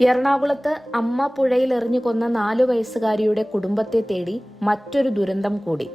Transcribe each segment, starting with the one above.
എറണാകുളത്ത് അമ്മ പുഴയിൽ എറിഞ്ഞു കൊന്ന നാലു വയസ്സുകാരിയുടെ കുടുംബത്തെ തേടി മറ്റൊരു ദുരന്തം കൂടി.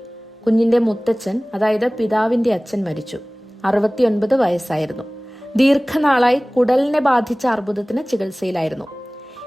കുഞ്ഞിന്റെ മുത്തച്ഛൻ അതായത് പിതാവിന്റെ അച്ഛൻ മരിച്ചു. അറുപത്തിയൊൻപത് വയസ്സായിരുന്നു. ദീർഘനാളായി കുടലിനെ ബാധിച്ച അർബുദത്തിന് ചികിത്സയിലായിരുന്നു.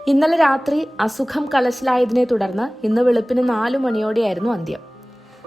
ഇന്നലെ രാത്രി അസുഖം കലശലായതിനെ തുടർന്ന് ഇന്ന് വെളുപ്പിന് നാലു മണിയോടെയായിരുന്നു അന്ത്യം.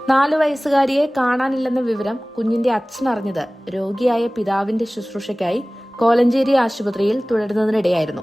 നാലു വയസ്സുകാരിയെ കാണാനില്ലെന്ന വിവരം കുഞ്ഞിന്റെ അച്ഛൻ അറിഞ്ഞത് രോഗിയായ പിതാവിന്റെ ശുശ്രൂഷയ്ക്കായി കോലഞ്ചേരി ആശുപത്രിയിൽ തുടരുന്നതിനിടെയായിരുന്നു.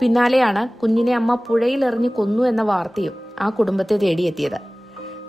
പിന്നാലെയാണ് കുഞ്ഞിനെ അമ്മ പുഴയിൽ എറിഞ്ഞു കൊന്നു എന്ന വാർത്തയും ആ കുടുംബത്തെ തേടിയെത്തിയത്.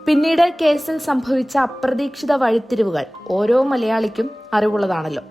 പിന്നീട് കേസിൽ സംഭവിച്ച അപ്രതീക്ഷിത വഴിത്തിരിവുകൾ ഓരോ മലയാളിക്കും അറിവുള്ളതാണല്ലോ.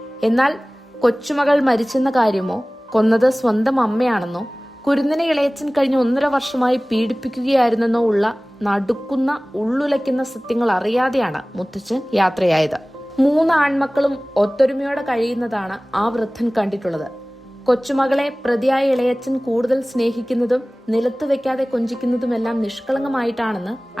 എന്നാൽ കൊച്ചുമകൾ മരിച്ചെന്ന കാര്യമോ കൊന്നത് സ്വന്തം അമ്മയാണെന്നോ കുരുന്നിനെ ഇളയച്ചൻ കഴിഞ്ഞ ഒന്നര വർഷമായി പീഡിപ്പിക്കുകയായിരുന്നെന്നോ ഉള്ള നടുക്കുന്ന ഉള്ളുലയ്ക്കുന്ന സത്യങ്ങൾ അറിയാതെയാണ് മുത്തച്ഛൻ യാത്രയായത്. മൂന്ന് ആൺമക്കളും ഒത്തൊരുമയോടെ കഴിയുന്നതാണ് ആ വൃദ്ധൻ കണ്ടിട്ടുള്ളത്. കൊച്ചുമകളെ പ്രതിയായ ഇളയച്ചൻ കൂടുതൽ സ്നേഹിക്കുന്നതും നിലത്ത് വെക്കാതെ കൊഞ്ചിക്കുന്നതുമെല്ലാം നിഷ്കളങ്കമായിട്ടാണെന്ന്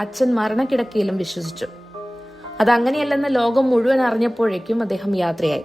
അച്ഛൻ മരണക്കിടക്കയിലും വിശ്വസിച്ചു. അതങ്ങനെയല്ലെന്ന് ലോകം മുഴുവൻ അറിഞ്ഞപ്പോഴേക്കും അദ്ദേഹം യാത്രയായി.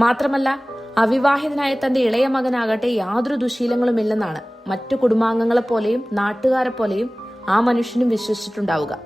മാത്രമല്ല അവിവാഹിതനായ തന്റെ ഇളയ മകനാകട്ടെ യാതൊരു ദുശീലങ്ങളുമില്ലെന്നാണ് മറ്റു കുടുംബാംഗങ്ങളെ പോലെയും നാട്ടുകാരെ പോലെയും ആ മനുഷ്യനും വിശ്വസിച്ചിട്ടുണ്ടാവുക.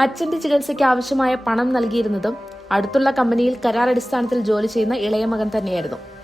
അച്ഛന്റെ ചികിത്സയ്ക്ക് ആവശ്യമായ പണം നൽകിയിരുന്നതും അടുത്തുള്ള കമ്പനിയിൽ കരാർ അടിസ്ഥാനത്തിൽ ജോലി ചെയ്യുന്ന ഇളയ മകൻ തന്നെയായിരുന്നു.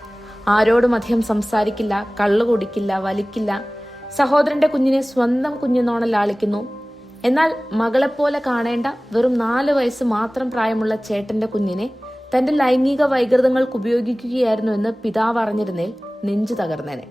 ആരോടും അധികം സംസാരിക്കില്ല കള്ളു കുടിക്കില്ല വലിക്കില്ല. സഹോദരന്റെ കുഞ്ഞിനെ സ്വന്തം കുഞ്ഞെന്നോണം ലാളിക്കുന്നു എന്നാൽ മകളെപ്പോലെ കാണേണ്ട വെറും നാല് വയസ്സ് മാത്രം പ്രായമുള്ള ചേട്ടന്റെ കുഞ്ഞിനെ തന്റെ ലൈംഗിക വൈകൃതങ്ങൾക്ക് ഉപയോഗിക്കുകയായിരുന്നു എന്ന് പിതാവ് അറിഞ്ഞിരുന്നേൽ നെഞ്ചു തകർന്നേനെ.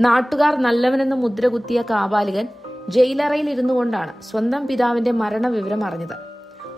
നാട്ടുകാർ നല്ലവനെന്ന് മുദ്ര കുത്തിയ കാബാലികൻ ജയിലറയിൽ ഇരുന്നു കൊണ്ടാണ് സ്വന്തം പിതാവിന്റെ മരണവിവരം അറിഞ്ഞത്.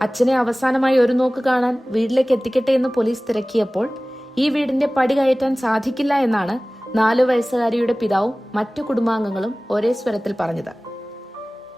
അച്ഛനെ അവസാനമായി ഒരു നോക്ക് കാണാൻ വീട്ടിലേക്ക് എത്തിക്കട്ടെ എന്ന് പോലീസ് തിരക്കിയപ്പോൾ ഈ വീടിന്റെ പടി കയറ്റാൻ സാധിക്കില്ല എന്നാണ് നാലു വയസ്സുകാരിയുടെ പിതാവും മറ്റു കുടുംബാംഗങ്ങളും ഒരേ സ്വരത്തിൽ പറഞ്ഞത്.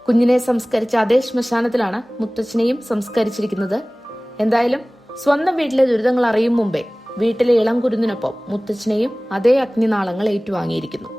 കുഞ്ഞിനെ സംസ്കരിച്ച അതേ ശ്മശാനത്തിലാണ് മുത്തച്ഛനെയും സംസ്കരിച്ചിരിക്കുന്നത്. എന്തായാലും സ്വന്തം വീട്ടിലെ ദുരിതങ്ങൾ അറിയും മുമ്പേ വീട്ടിലെ ഇളം കുരുന്നിനൊപ്പം മുത്തച്ഛനെയും അതേ അഗ്നിനാളങ്ങൾ ഏറ്റുവാങ്ങിയിരിക്കുന്നു.